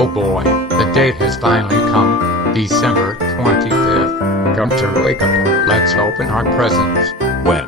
Oh boy, the date has finally come. December 25th. Gunter, wake up. Let's open our presents. When?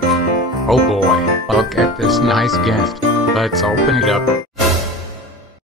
Oh boy, look at this nice gift. Let's open it up.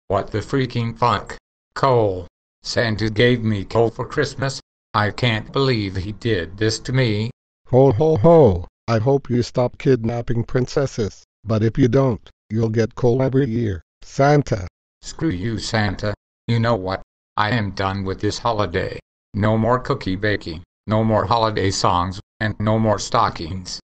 What the freaking fuck? Coal. Santa gave me coal for Christmas. I can't believe he did this to me. Ho ho ho! I hope you stop kidnapping princesses, but if you don't, you'll get coal every year. Santa. Screw you, Santa. You know what? I am done with this holiday. No more cookie baking, no more holiday songs, and no more stockings.